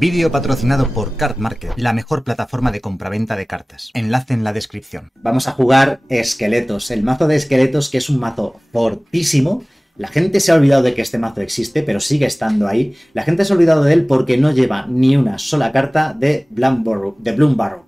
Vídeo patrocinado por Card Market, la mejor plataforma de compraventa de cartas. Enlace en la descripción. Vamos a jugar esqueletos. El mazo de esqueletos, que es un mazo fortísimo. La gente se ha olvidado de que este mazo existe, pero sigue estando ahí. La gente se ha olvidado de él porque no lleva ni una sola carta de, de Bloom Barrow.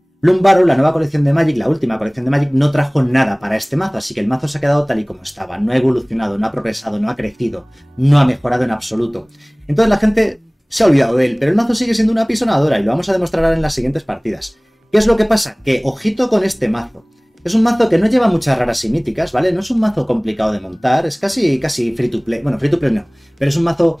Bloom Barrow, la nueva colección de Magic, la última colección de Magic, no trajo nada para este mazo, así que el mazo se ha quedado tal y como estaba. No ha evolucionado, no ha progresado, no ha crecido, no ha mejorado en absoluto. Entonces la gente se ha olvidado de él, pero el mazo sigue siendo una pisonadora y lo vamos a demostrar ahora en las siguientes partidas. ¿Qué es lo que pasa? Que ojito con este mazo. Es un mazo que no lleva muchas raras y míticas, ¿vale? No es un mazo complicado de montar, es casi, casi free to play. Bueno, free to play no, pero es un mazo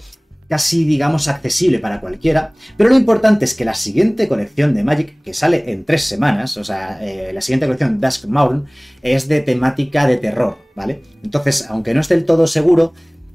casi, digamos, accesible para cualquiera. Pero lo importante es que la siguiente colección de Magic, que sale en tres semanas, o sea, eh, la siguiente colección, Dusk Mountain, es de temática de terror, ¿vale? Entonces, aunque no esté del todo seguro,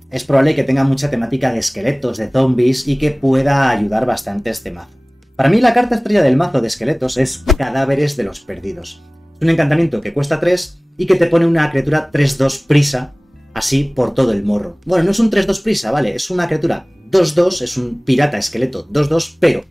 es probable que tenga mucha temática de esqueletos, de zombies y que pueda ayudar bastante este mazo. Para mí la carta estrella del mazo de esqueletos es Cadáveres de los Perdidos. Es un encantamiento que cuesta 3 y que te pone una criatura 3-2 prisa, así por todo el morro. Bueno, no es un 3-2 prisa, ¿vale? Es una criatura 2-2, es un pirata esqueleto 2-2, pero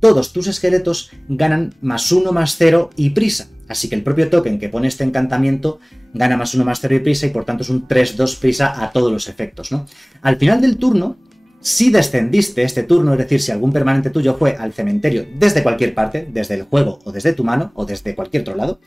todos tus esqueletos ganan más 1 más 0 y prisa. Así que el propio token que pone este encantamiento gana más 1 más 0 y prisa y por tanto es un 3-2 prisa a todos los efectos, ¿no? Al final del turno, si descendiste este turno, es decir, si algún permanente tuyo fue al cementerio desde cualquier parte, desde el juego o desde tu mano o desde cualquier otro lado,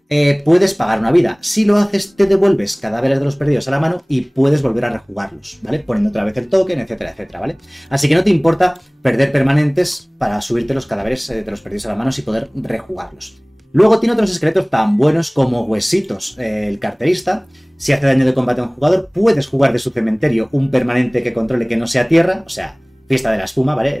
eh, puedes pagar una vida. Si lo haces, te devuelves cadáveres de los perdidos a la mano y puedes volver a rejugarlos, ¿vale? Poniendo otra vez el token, etcétera, etcétera, ¿vale? Así que no te importa perder permanentes para subirte los cadáveres eh, de los perdidos a la mano y poder rejugarlos. Luego tiene otros esqueletos tan buenos como Huesitos, el carterista. Si hace daño de combate a un jugador, puedes jugar de su cementerio un permanente que controle que no sea tierra, o sea, fiesta de la espuma, ¿vale?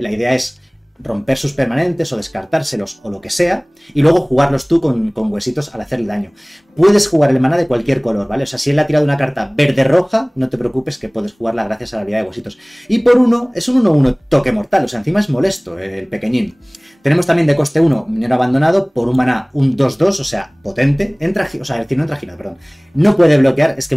La idea es romper sus permanentes o descartárselos o lo que sea, y luego jugarlos tú con, huesitos al hacerle daño. Puedes jugar el mana de cualquier color, ¿vale? O sea, si él ha tirado una carta verde-roja, no te preocupes que puedes jugarla gracias a la habilidad de huesitos. Y por uno, es un 1-1 toque mortal, o sea, encima es molesto el pequeñín. Tenemos también de coste 1, minero abandonado, por un mana un 2-2, o sea, potente, entra, o sea, el decir, no entra girado, perdón. No puede bloquear, es que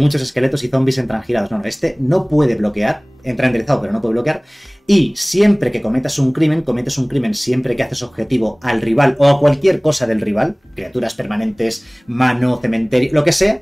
muchos esqueletos y zombies entran girados, no, no, este no puede bloquear, entra enderezado, pero no puede bloquear. Y siempre que cometas un crimen, cometes un crimen siempre que haces objetivo al rival o a cualquier cosa del rival, criaturas permanentes, mano, cementerio, lo que sea,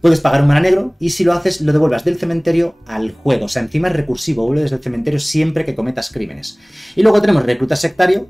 puedes pagar un mana negro y si lo haces lo devuelvas del cementerio al juego. O sea, encima es recursivo, vuelve desde el cementerio siempre que cometas crímenes. Y luego tenemos recluta sectario,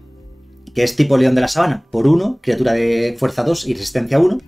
que es tipo león de la sabana, por uno, criatura de fuerza 2 y resistencia 1.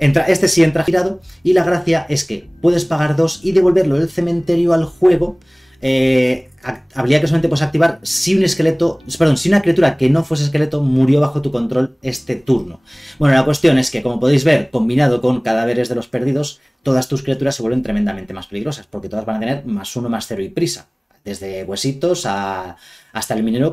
Entra, este sí entra girado y la gracia es que puedes pagar 2 y devolverlo del cementerio al juego eh, habilidad que solamente puedes activar si un esqueleto, perdón, si una criatura que no fuese esqueleto murió bajo tu control este turno. Bueno, la cuestión es que, como podéis ver, combinado con cadáveres de los perdidos, todas tus criaturas se vuelven tremendamente más peligrosas, porque todas van a tener más uno, más cero y prisa. Desde huesitos hasta el minero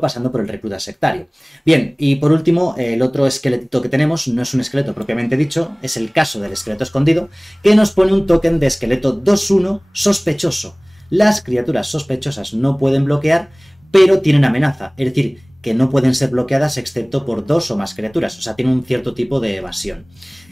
pasando por el recluta sectario. Bien, y por último, el otro esqueleto que tenemos no es un esqueleto propiamente dicho, es el caso del esqueleto escondido, que nos pone un token de esqueleto 2-1 sospechoso. Las criaturas sospechosas no pueden bloquear, pero tienen amenaza, es decir, que no pueden ser bloqueadas excepto por dos o más criaturas, o sea, tienen un cierto tipo de evasión.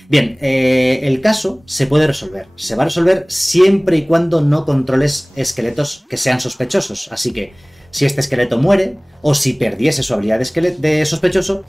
Bien, eh, el caso se puede resolver. Se va a resolver siempre y cuando no controles esqueletos que sean sospechosos. Así que, si este esqueleto muere, o si perdiese su habilidad de, de sospechoso,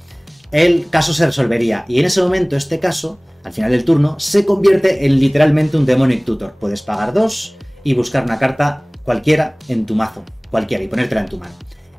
el caso se resolvería. Y en ese momento, este caso, al final del turno, se convierte en literalmente un Demonic Tutor. Puedes pagar dos, y buscar una carta cualquiera en tu mazo, cualquiera, y ponértela en tu mano.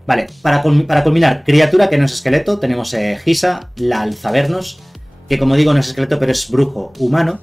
Vale, para, para culminar, criatura que no es esqueleto, tenemos eh, Gisa, la Alzavernos, que como digo no es esqueleto, pero es brujo humano,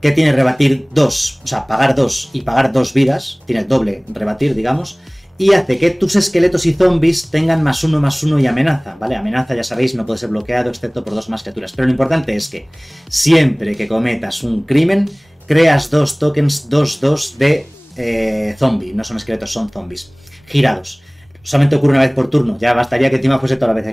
que tiene rebatir dos, o sea, pagar dos y pagar dos vidas, tiene el doble rebatir, digamos, y hace que tus esqueletos y zombies tengan más uno, más uno y amenaza, ¿vale? Amenaza, ya sabéis, no puede ser bloqueado excepto por dos más criaturas, pero lo importante es que siempre que cometas un crimen, creas dos tokens 2-2 de eh, zombie, no son esqueletos, son zombies, girados. Solamente ocurre una vez por turno, ya bastaría que encima fuese toda la vez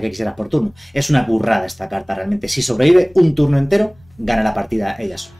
que quisieras por turno. Es una burrada esta carta realmente. Si sobrevive un turno entero, gana la partida ella sola.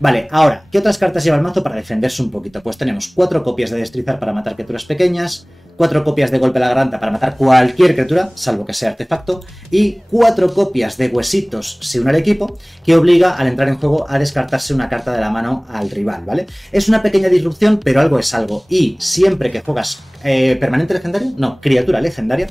Vale, ahora, ¿qué otras cartas lleva el mazo para defenderse un poquito? Pues tenemos cuatro copias de destrizar para matar criaturas pequeñas, cuatro copias de golpe a la garganta para matar cualquier criatura, salvo que sea artefacto, y cuatro copias de huesitos si une al equipo, que obliga al entrar en juego a descartarse una carta de la mano al rival, ¿vale? Es una pequeña disrupción, pero algo es algo, y siempre que juegas eh, permanente legendario, no, criatura legendaria,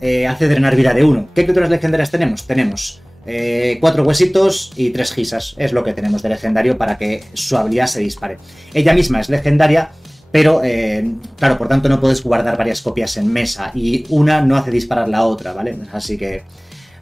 eh, hace drenar vida de uno. ¿Qué criaturas legendarias tenemos? Tenemos eh, cuatro huesitos y tres gisas. Es lo que tenemos de legendario para que su habilidad se dispare. Ella misma es legendaria, pero eh, claro, por tanto no puedes guardar varias copias en mesa y una no hace disparar la otra, ¿vale? Así que,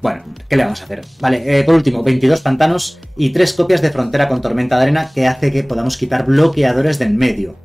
bueno, ¿qué le vamos a hacer? Vale, eh, por último, 22 pantanos y tres copias de frontera con tormenta de arena que hace que podamos quitar bloqueadores del medio.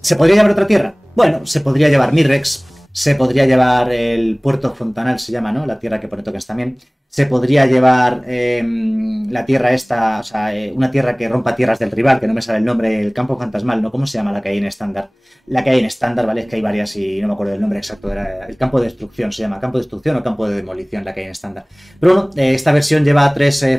¿Se podría llevar otra tierra? Bueno, se podría llevar Mirrex, se podría llevar el puerto Fontanal, se llama, ¿no? La tierra que pone tokens también. Se podría llevar em, la tierra esta, o sea, eh, una tierra que rompa tierras del rival, que no me sale el nombre, el campo fantasmal, ¿no? ¿Cómo se llama la que hay en estándar? La que hay en estándar, ¿vale? Es que hay varias y no me acuerdo del nombre exacto. Era el campo de destrucción se llama, campo de destrucción o campo de demolición, la que hay en estándar. Pero bueno, eh, esta versión lleva tres eh,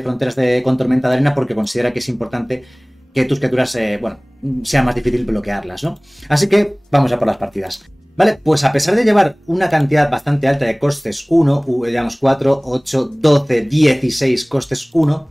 fronteras de, con tormenta de arena porque considera que es importante que tus criaturas, bueno, sea más difícil bloquearlas, ¿no? Así que vamos a por las partidas. Vale, pues a pesar de llevar una cantidad bastante alta de costes 1, digamos 4, 8, 12, 16 costes 1,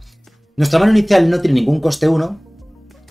nuestra mano inicial no tiene ningún coste 1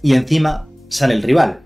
y encima sale el rival.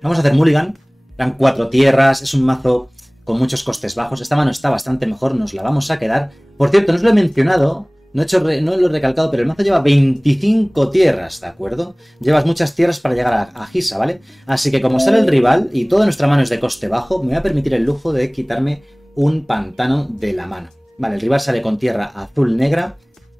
Vamos a hacer mulligan, dan 4 tierras, es un mazo con muchos costes bajos, esta mano está bastante mejor, nos la vamos a quedar. Por cierto, no os lo he mencionado, no, he hecho no lo he recalcado, pero el mazo lleva 25 tierras, ¿de acuerdo? Llevas muchas tierras para llegar a, Gisa, ¿vale? Así que como sale el rival y toda nuestra mano es de coste bajo, me voy a permitir el lujo de quitarme un pantano de la mano. Vale, el rival sale con tierra azul-negra.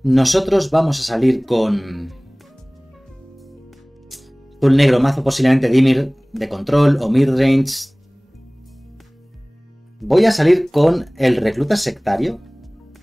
Nosotros vamos a salir con... Azul-negro, mazo posiblemente Dimir de control o midrange. Voy a salir con el recluta sectario.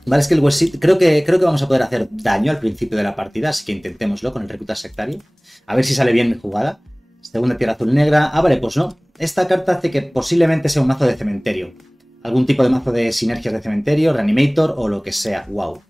Vale, es que el huesito. Creo que, creo que vamos a poder hacer daño al principio de la partida, así que intentémoslo con el recluta sectario. A ver si sale bien mi jugada. Segunda tierra azul negra. Ah, vale, pues no. Esta carta hace que posiblemente sea un mazo de cementerio. Algún tipo de mazo de sinergias de cementerio, reanimator o lo que sea. Wow.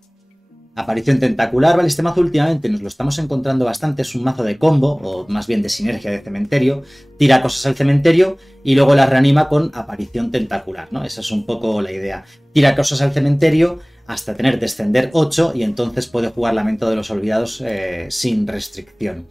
Aparición tentacular, vale, este mazo últimamente nos lo estamos encontrando bastante, es un mazo de combo, o más bien de sinergia de cementerio, tira cosas al cementerio y luego las reanima con aparición tentacular, ¿no? Esa es un poco la idea. Tira cosas al cementerio hasta tener descender 8 y entonces puede jugar Lamento de los Olvidados eh, sin restricción.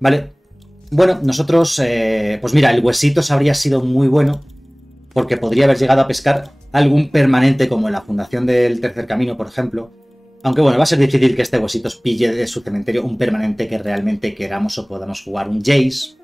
¿Vale? Bueno, nosotros, eh, pues mira, el Huesitos habría sido muy bueno porque podría haber llegado a pescar algún permanente como en la Fundación del Tercer Camino, por ejemplo. Aunque bueno, va a ser difícil que este Huesitos pille de su cementerio un permanente que realmente queramos o podamos jugar. Un Jace,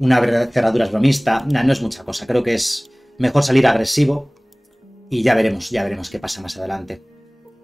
una cerradura bromista, no es mucha cosa. Creo que es mejor salir agresivo y ya veremos, ya veremos qué pasa más adelante.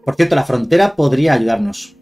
Por cierto, la frontera podría ayudarnos.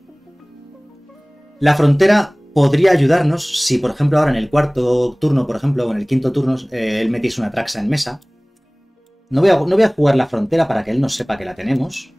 La frontera podría ayudarnos si, por ejemplo, ahora en el cuarto turno, por ejemplo, o en el quinto turno, eh, él metiese una traxa en mesa. No voy, a, jugar la frontera para que él no sepa que la tenemos.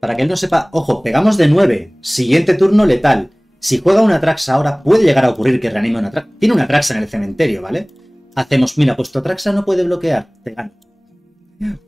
Para que él no sepa... Ojo, pegamos de 9. Siguiente turno letal. Si juega una Traxa ahora, puede llegar a ocurrir que reanime una Traxa. Tiene una Traxa en el cementerio, ¿vale? Hacemos, mira, pues tu Traxa no puede bloquear. Te gano.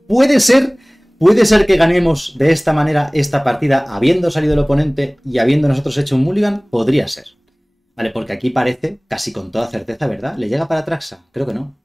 Puede ser, puede ser que ganemos de esta manera esta partida habiendo salido el oponente y habiendo nosotros hecho un mulligan, podría ser. Vale, porque aquí parece, casi con toda certeza, ¿verdad? ¿Le llega para Traxa? Creo que no.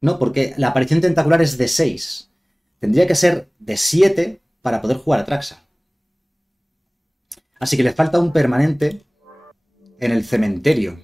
No, porque la aparición tentacular es de 6. Tendría que ser de 7 para poder jugar a Traxa. Así que le falta un permanente en el cementerio.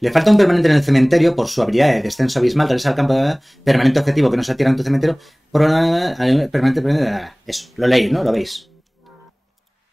Le falta un permanente en el cementerio por su habilidad de descenso abismal, regresa al campo de permanente objetivo que no se atira en tu cementerio. Por permanente, eso, lo leéis, ¿no? Lo veis.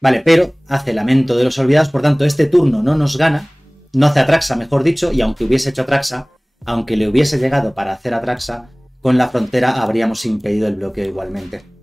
Vale, pero hace lamento de los olvidados, por tanto, este turno no nos gana, no hace Atraxa, mejor dicho, y aunque hubiese hecho Atraxa, aunque le hubiese llegado para hacer Atraxa, con la frontera habríamos impedido el bloqueo igualmente.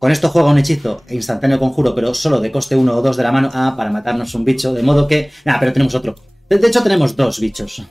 Con esto juega un hechizo instantáneo conjuro, pero solo de coste 1 o 2 de la mano A para matarnos un bicho, de modo que... Nada, pero tenemos otro. De hecho, tenemos dos bichos.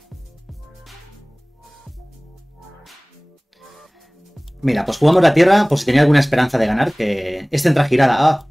Mira, pues jugamos la tierra por si tenía alguna esperanza de ganar, que este entra girada. Ah,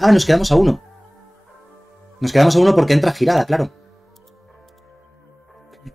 ah, nos quedamos a uno. Nos quedamos a uno porque entra girada, claro.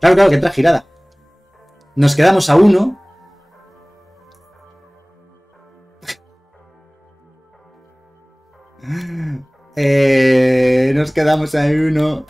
Claro, claro, que entra girada. Nos quedamos a uno Eh, nos quedamos ahí uno.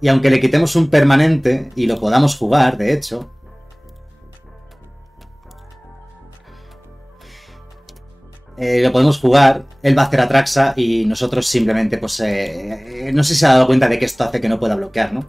Y aunque le quitemos un permanente y lo podamos jugar, de hecho. eh, lo podemos jugar, él va a hacer Atraxa y nosotros simplemente, pues, eh, no sé si se ha dado cuenta de que esto hace que no pueda bloquear, ¿no?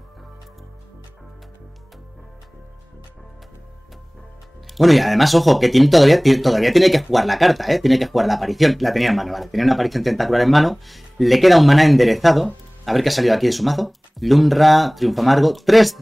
Bueno, y además, ojo, que tiene todavía, todavía tiene que jugar la carta, ¿eh? Tiene que jugar la aparición. La tenía en mano, vale. Tenía una aparición tentacular en mano. Le queda un maná enderezado. A ver qué ha salido aquí de su mazo. Lumra, Triunfo Amargo. Tres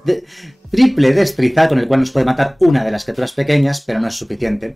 triple destrizar, con el cual nos puede matar una de las criaturas pequeñas, pero no es suficiente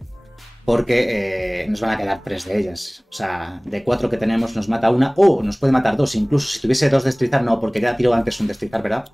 porque eh, nos van a quedar tres de ellas. O sea, de cuatro que tenemos nos mata una, o nos puede matar dos, incluso si tuviese dos destrizar, no, porque ya tiró antes un destrizar, ¿verdad?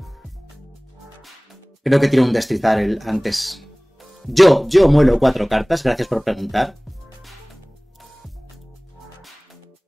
Creo que tiró un destrizar el antes. Yo, yo muelo cuatro cartas, gracias por preguntar.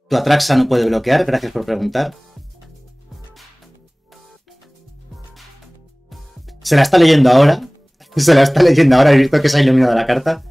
Tu Atraxa no puede bloquear, gracias por preguntar. Se la está leyendo ahora. Se la está leyendo ahora, he visto que se ha iluminado la carta.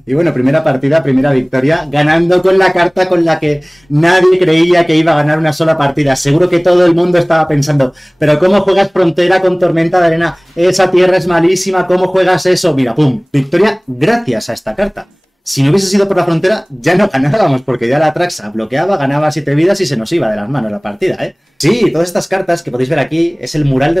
Y bueno, primera partida, primera victoria, ganando con la carta con la que nadie creía que iba a ganar una sola partida. Seguro que todo el mundo estaba pensando, pero ¿cómo juegas frontera con tormenta de arena? Esa tierra es malísima, ¿cómo juegas eso? Mira, ¡pum! Victoria gracias a esta carta. Si no hubiese sido por la frontera, ya no ganábamos, porque ya la Traxa bloqueaba, ganaba siete vidas y se nos iba de las manos la partida, ¿eh? Sí, todas estas cartas que podéis ver aquí es el mural de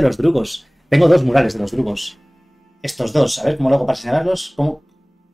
los drugos. Tengo dos murales de los drugos. Estos dos, a ver cómo lo hago para señalarlos. ¿Cómo,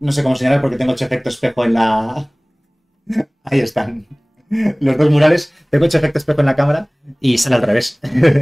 no sé cómo señalar porque tengo hecho efecto espejo en la... Ahí están. Los dos murales. Tengo hecho efecto espejo en la cámara y sale al revés.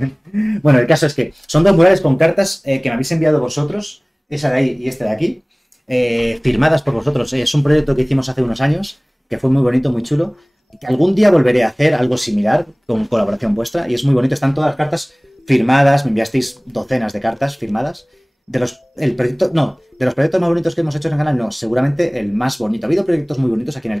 bueno, el caso es que son dos murales con cartas eh, que me habéis enviado vosotros, esa de ahí y este de aquí, eh, firmadas por vosotros. Es un proyecto que hicimos hace unos años, que fue muy bonito, muy chulo, que algún día volveré a hacer algo similar con colaboración vuestra y es muy bonito. Están todas las cartas firmadas, me enviasteis docenas de cartas firmadas de los, el proyecto, no, de los proyectos más bonitos que hemos hecho en el canal, no, seguramente el más bonito. Ha habido proyectos muy bonitos aquí en el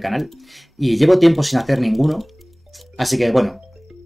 canal y llevo tiempo sin hacer ninguno. Así que bueno,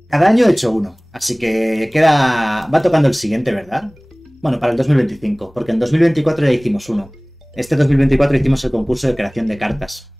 cada año he hecho uno. Así que queda, va tocando el siguiente, ¿verdad? Bueno, para el 2025, porque en 2024 ya hicimos uno. Este 2024 hicimos el concurso de creación de cartas.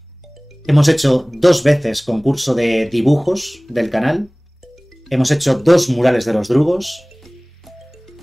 Hemos hecho dos veces concurso de dibujos del canal. Hemos hecho dos murales de los drugos.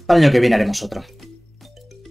Para el año que viene haremos otro.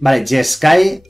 Vale, Jeskai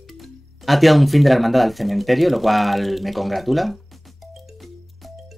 ha tirado un fin de la hermandad al cementerio, lo cual me congratula.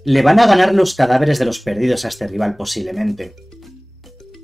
Le van a ganar los cadáveres de los perdidos a este rival, posiblemente.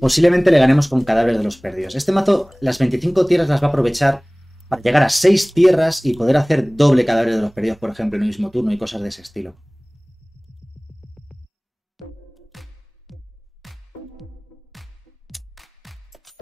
Posiblemente le ganemos con cadáveres de los perdidos. Este mazo, las 25 tierras las va a aprovechar para llegar a 6 tierras y poder hacer doble cadáveres de los perdidos, por ejemplo, en el mismo turno y cosas de ese estilo.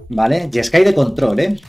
Vale, Jeskai de control, ¿eh?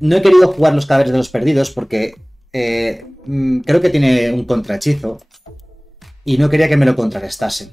No he querido jugar los cadáveres de los perdidos porque eh, mm, creo que tiene un contrahechizo y no quería que me lo contrarrestase.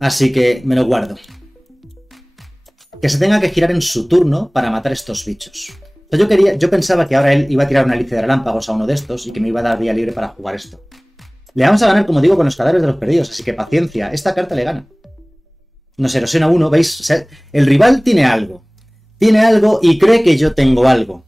Así que me lo guardo. Que se tenga que girar en su turno para matar estos bichos. yo, quería, yo pensaba que ahora él iba a tirar una alicia de relámpagos a uno de estos y que me iba a dar vía libre para jugar esto. Le vamos a ganar, como digo, con los cadáveres de los perdidos, así que paciencia, esta carta le gana nos erosiona uno, ¿veis? el rival tiene algo. Tiene algo y cree que yo tengo algo.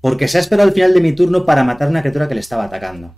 Porque se ha esperado al final de mi turno para matar una criatura que le estaba atacando.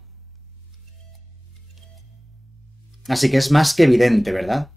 Así que es más que evidente, ¿verdad?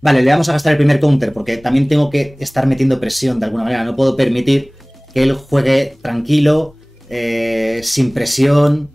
Vale, le vamos a gastar el primer counter porque también tengo que estar metiendo presión de alguna manera. No puedo permitir que él juegue tranquilo, eh, sin presión.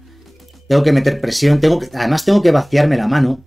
Tengo que meter presión. Tengo que, además tengo que vaciarme la mano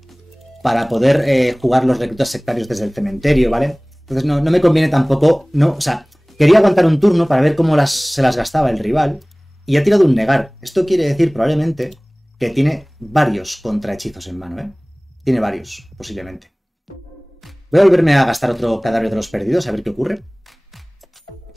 para poder eh, jugar los reclutas sectarios desde el cementerio, ¿vale? Entonces no, me conviene tampoco, no, o sea, quería aguantar un turno para ver cómo se las gastaba el rival y ha tirado un negar. Esto quiere decir probablemente que tiene varios contrahechizos en mano, ¿eh? Tiene varios, posiblemente. Voy a volverme a gastar otro cadáver de los perdidos, a ver qué ocurre.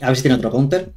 A ver si tiene otro counter.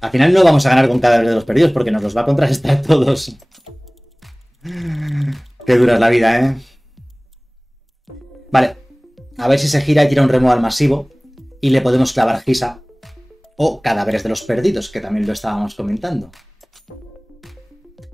Al final no vamos a ganar con cadáveres de los perdidos porque nos los va a contrarrestar todos. Qué dura es la vida, ¿eh? Vale. A ver si se gira y tira un removal masivo. Y le podemos clavar Gisa. O cadáveres de los perdidos, que también lo estábamos comentando.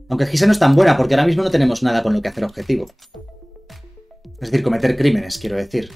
Aunque Gisa no es tan buena, porque ahora mismo no tenemos nada con lo que hacer objetivo. Es decir, cometer crímenes, quiero decir.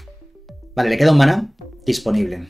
Vale, le queda un mana disponible.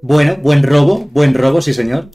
Bueno, buen robo, buen robo, sí señor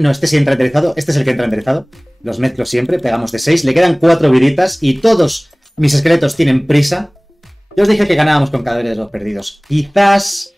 no, este sí entra enderezado. Este es el que entra enderezado. Los mezclo siempre. Pegamos de 6. Le quedan 4 viritas. Y todos mis esqueletos tienen prisa. Yo os dije que ganábamos con cadáveres de los perdidos. Quizás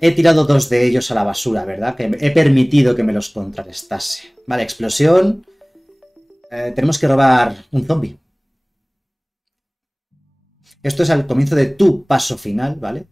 He tirado dos de ellos a la basura, ¿verdad? Que he permitido que me los contrarrestase. Vale, explosión. Eh, tenemos que robar un zombie. Esto es al comienzo de tu paso final, ¿vale?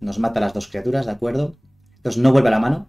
Nos mata las dos criaturas, ¿de acuerdo? Entonces no vuelve a la mano.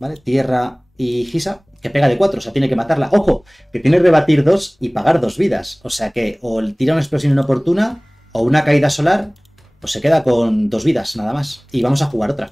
¿Vale? Tierra y Gisa, que pega de cuatro, o sea, tiene que matarla. ¡Ojo! Que tiene que rebatir dos y pagar dos vidas. O sea que o tira una explosión inoportuna o una caída solar pues se queda con dos vidas nada más. Y vamos a jugar otra.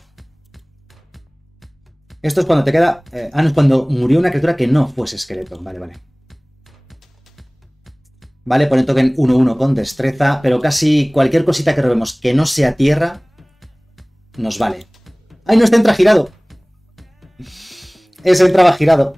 Esto es cuando te queda... Eh, ah, no, es cuando murió una criatura que no fuese esqueleto. Vale, vale. Vale, pone token 1-1 con destreza, pero casi cualquier cosita que robemos que no sea tierra, nos vale. ¡Ay, no está entra girado! Ese entraba girado.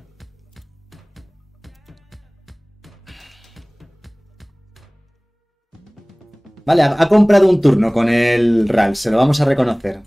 Vale, ha, comprado un turno con el RAL, se lo vamos a reconocer.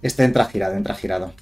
Este entra girado, entra girado.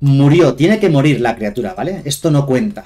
Murió, tiene que morir la criatura, ¿vale? Esto no cuenta.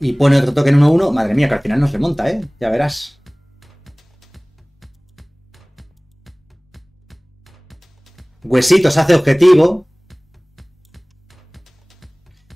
Y pone otro token 1-1. Madre mía, que al final nos remonta, ¿eh? Ya verás. Huesitos hace objetivo.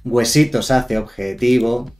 Huesitos hace objetivo.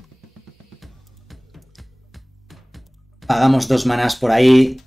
Pagamos dos manas por ahí.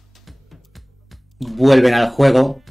Vuelven al juego.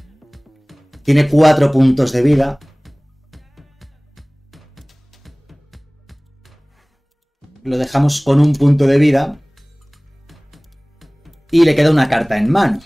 Tiene cuatro puntos de vida. Lo dejamos con un punto de vida. Y le queda una carta en mano.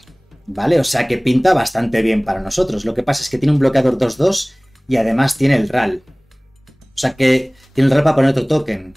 ¿Vale? O sea que pinta bastante bien para nosotros. Lo que pasa es que tiene un bloqueador 2-2 y además tiene el RAL. O sea que tiene el RAL para poner otro token.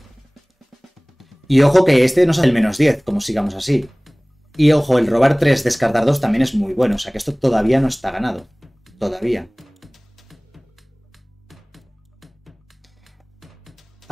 Y ojo que este no es el menos 10, como sigamos así. Y ojo, el robar 3, descartar 2 también es muy bueno. O sea que esto todavía no está ganado. Todavía.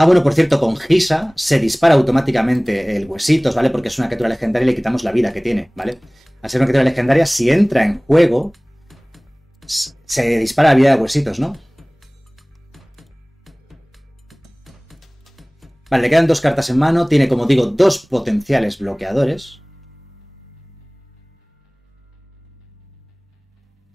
Ah, bueno, por cierto, con Gisa se dispara automáticamente el huesitos, ¿vale? Porque es una criatura legendaria y le quitamos la vida que tiene, ¿vale? Al ser una criatura legendaria, si entra en juego, se dispara la vida de huesitos, ¿no? Vale, le quedan dos cartas en mano, tiene, como digo, dos potenciales bloqueadores.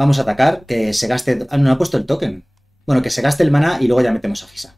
Vamos a atacar, que se gaste... Ah, no ha puesto el token. Bueno, que se gaste el mana y luego ya metemos a Gisa.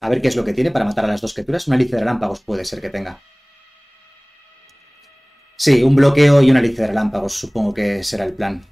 A ver qué es lo que tiene para matar a las dos criaturas. Una lice de relámpagos puede ser que tenga. Sí, un bloqueo y una lice de relámpagos, supongo que será el plan.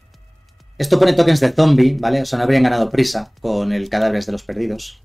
Esto pone tokens de zombie, ¿vale? O sea, no habrían ganado prisa con el cadáveres de los perdidos.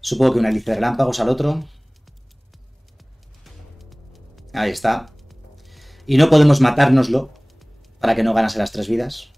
Supongo que una lice de relámpagos al otro. Ahí está. Y no podemos matárnoslo para que no ganase las tres vidas.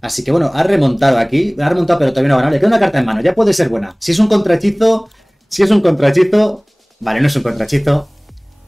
Así que bueno, ha remontado aquí. Ha remontado, pero todavía no ha ganado. Le queda una carta en mano. Ya puede ser buena. Si es un contrahechizo... Si es un contrahechizo... Vale, no es un contrahechizo.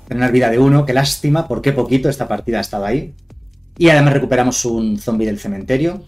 Tener vida de uno. Qué lástima. Por qué poquito esta partida ha estado ahí. Y además recuperamos un zombie del cementerio.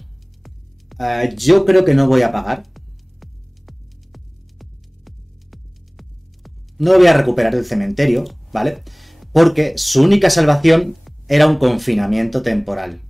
Eh, yo creo que no voy a pagar. No voy a recuperar el cementerio, ¿vale? Porque su única salvación era un confinamiento temporal.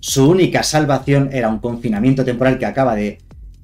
Su única salvación era un confinamiento temporal que acaba de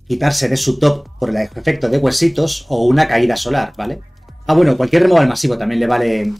quitarse de su top por el efecto de huesitos o una caída solar, ¿vale? Ah, bueno, cualquier removal masivo también le vale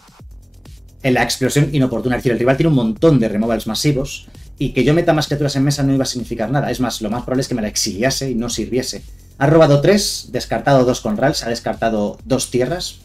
en la explosión inoportuna. Es decir, el rival tiene un montón de removals masivos y que yo meta más criaturas en mesa no iba a significar nada. Es más, lo más probable es que me la exiliase y no sirviese. Ha robado tres, descartado dos con Rals, ha descartado dos tierras,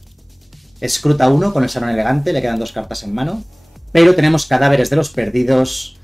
Escruta uno con el salón elegante, le quedan dos cartas en mano. Pero tenemos cadáveres de los perdidos.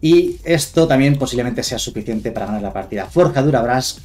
Y esto también posiblemente sea suficiente para ganar la partida. Forjadura Brass.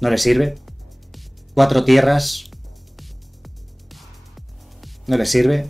No le sirve. Cuatro tierras. No le sirve.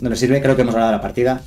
No le sirve. Creo que hemos ganado la partida.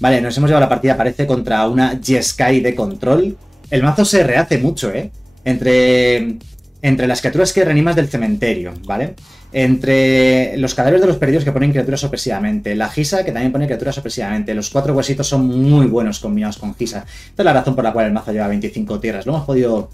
Vale, nos hemos llevado la partida, parece, contra una Jeskai de control. El mazo se rehace mucho, ¿eh? Entre entre las criaturas que reanimas del cementerio, ¿vale? Entre los cadáveres de los perdidos que ponen criaturas opresivamente, la Gisa que también pone criaturas opresivamente, los cuatro huesitos son muy buenos combinados con Gisa. Esta es la razón por la cual el mazo lleva 25 tierras, lo hemos podido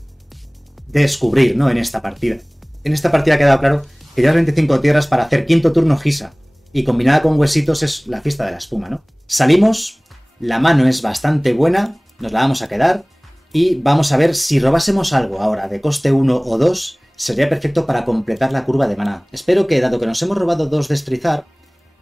descubrir, ¿no? En esta partida. En esta partida ha quedado claro que llevas 25 tierras para hacer quinto turno Gisa, y combinada con huesitos es la fiesta de la espuma, ¿no? Salimos, la mano es bastante buena, Nos la vamos a quedar. Y vamos a ver si robásemos algo ahora de coste 1 o 2, sería perfecto para completar la curva de maná. Espero que, dado que nos hemos robado dos destrizar,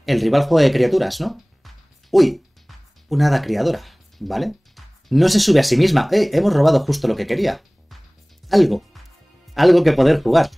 el rival juegue de criaturas, ¿no? Uy, una hada criadora, ¿vale? No se sube a sí misma. ¡Eh! Hemos robado justo lo que quería. Algo. Algo que poder jugar.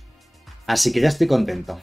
Así que ya estoy contento.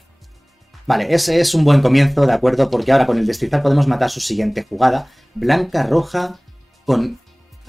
Vale, ese es un buen comienzo, ¿de acuerdo? Porque ahora con el destrizar podemos matar su siguiente jugada. Blanca, roja, con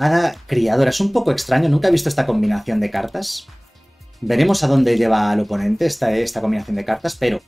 hada criadora. Es un poco extraño, nunca he visto esta combinación de cartas. Veremos a dónde lleva al oponente esta, esta combinación de cartas, pero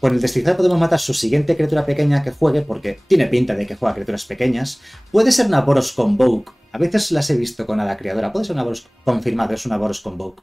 con el destrizar podemos matar su siguiente criatura pequeña que juegue, porque tiene pinta de que juega criaturas pequeñas. Puede ser una Boros Convoke. A veces las he visto con hada criadora. Puede ser una Boros confirmado, es una Boros Convoke.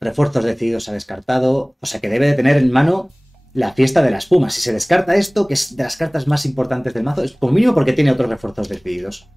Refuerzos decididos ha descartado. O sea que debe de tener en mano la fiesta de la espuma. Si se descarta esto, que es de las cartas más importantes del mazo, es como mínimo porque tiene otros refuerzos decididos.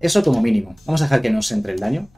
Eso como mínimo. Vamos a dejar que nos entre el daño.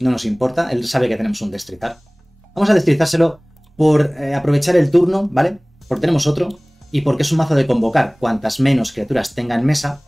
No nos importa, él sabe que tenemos un destrizar. Vamos a destrizárselo por eh, aprovechar el turno, ¿vale? Porque tenemos otro. Y porque es un mazo de convocar. Cuantas menos criaturas tenga en mesa,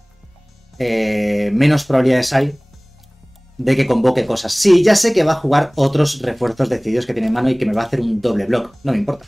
eh, menos probabilidades hay de que convoque cosas. Sí, ya sé que va a jugar otros refuerzos decididos que tiene en mano y que me va a hacer un doble block. No me importa.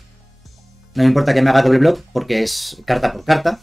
No me importa que me haga doble block porque es carta por carta.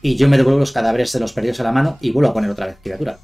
Y yo me devuelvo los cadáveres de los perdidos a la mano y vuelvo a poner otra vez criatura.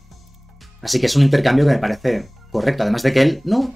Así que es un intercambio que me parece correcto. Además de que él no.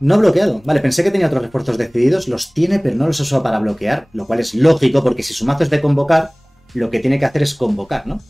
No ha bloqueado. Vale, pensé que tenía otros refuerzos decididos. Los tiene, pero no los usó para bloquear. Lo cual es lógico, porque si su mazo es de convocar, lo que tiene que hacer es convocar, ¿no?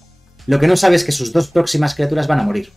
Lo que no sabe es que sus dos próximas criaturas van a morir.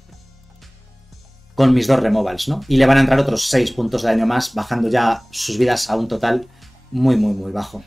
Con mis dos removals, ¿no? Y le van a entrar otros 6 puntos de daño más, bajando ya sus vidas a un total muy, muy, muy bajo.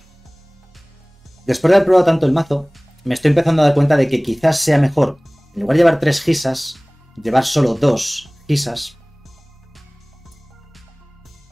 Después de haber probado tanto el mazo, me estoy empezando a dar cuenta de que quizás sea mejor, en lugar de llevar tres gisas, llevar solo dos gisas.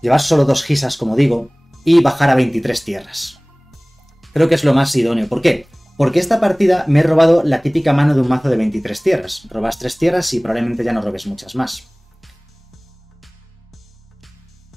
Llevar solo dos gisas, como digo, y bajar a 23 tierras. Creo que es lo más idóneo. ¿Por qué? Porque esta partida me he robado la típica mano de un mazo de 23 tierras. Robas tres tierras y probablemente ya no robes muchas más.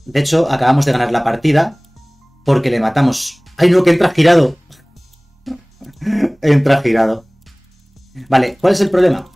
De hecho, acabamos de ganar la partida porque le matamos. ¡Ay, no, que entra girado! entra girado. Vale, ¿cuál es el problema?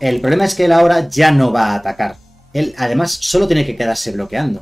El problema es que él ahora ya no va a atacar. Él, además, solo tiene que quedarse bloqueando.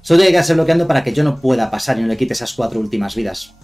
Solo tiene que quedarse bloqueando para que yo no pueda pasar y no le quite esas cuatro últimas vidas.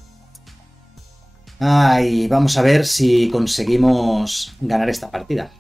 Ay, vamos a ver si conseguimos ganar esta partida.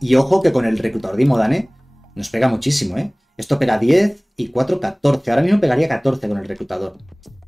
Y ojo que con el reclutador de Modane nos pega muchísimo, ¿eh? Esto pega 10 y 4, 14. Ahora mismo pegaría 14 con el reclutador.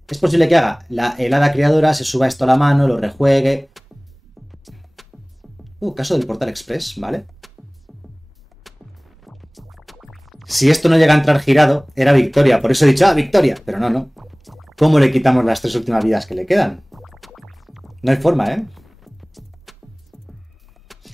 Es posible que haga la helada criadora, se suba esto a la mano, lo rejuegue. Uh, caso del Portal Express, ¿vale? Si esto no llega a entrar girado, era victoria. Por eso he dicho, ah, victoria. Pero no, no. ¿Cómo le quitamos las tres últimas vidas que le quedan? No hay forma, ¿eh?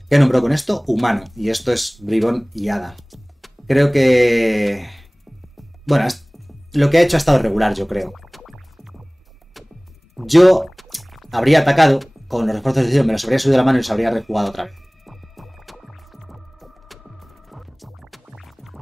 ¿Qué nombró con esto? Humano. Y esto es Bribón y Hada. Creo que... Bueno, lo que ha hecho ha estado regular, yo creo. Yo habría atacado con los refuerzos de decisión, me los habría subido la mano y los habría rejugado otra vez.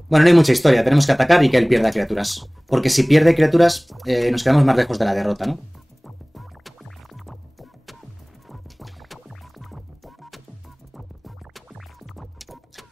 Bueno, no hay mucha historia, tenemos que atacar y que él pierda criaturas. Porque si pierde criaturas, eh, nos quedamos más lejos de la derrota, ¿no?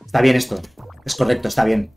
Está bien esto. Es correcto, está bien.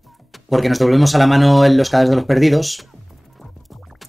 Porque nos devolvemos a la mano en los cadáveres de los perdidos.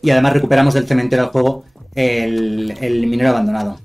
Y además recuperamos del cementerio del juego el minero abandonado.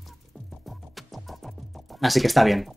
Así que está bien.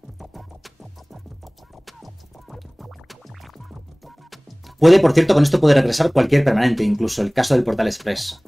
Puede, por cierto, con esto puede regresar cualquier permanente, incluso el caso del Portal Express.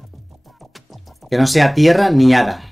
Que no sea tierra ni hada.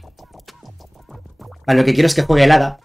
Lo que quiero es que juegue el hada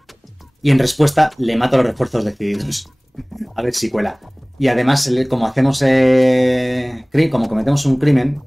y en respuesta le mato los refuerzos decididos. A ver si cuela. Y además, como hacemos... Eh, como cometemos un crimen...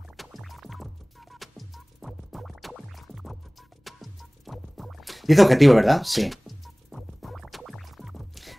Dice objetivo, ¿verdad? Sí.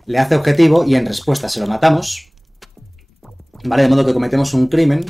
Le hace objetivo y en respuesta se lo matamos. Vale, de modo que cometemos un crimen.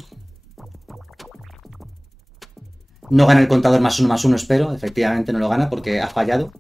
No gana el contador más uno más uno, espero. Efectivamente no lo gana porque ha fallado.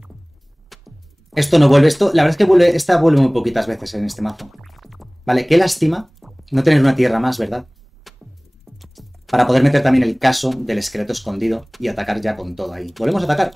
Esto no vuelve. Esto, la verdad es que vuelve, esta vuelve muy poquitas veces en este mazo. Vale, qué lástima no tener una tierra más, ¿verdad? Para poder meter también el caso del esqueleto escondido y atacar ya con todo ahí. Volvemos a atacar.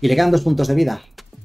Y le quedan dos puntos de vida.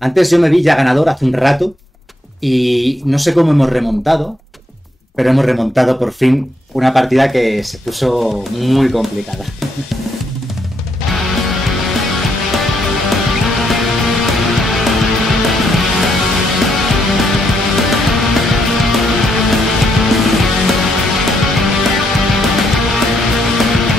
Antes yo me vi ya ganador hace un rato Y no sé cómo hemos remontado, pero hemos remontado por fin una partida que se puso muy complicada.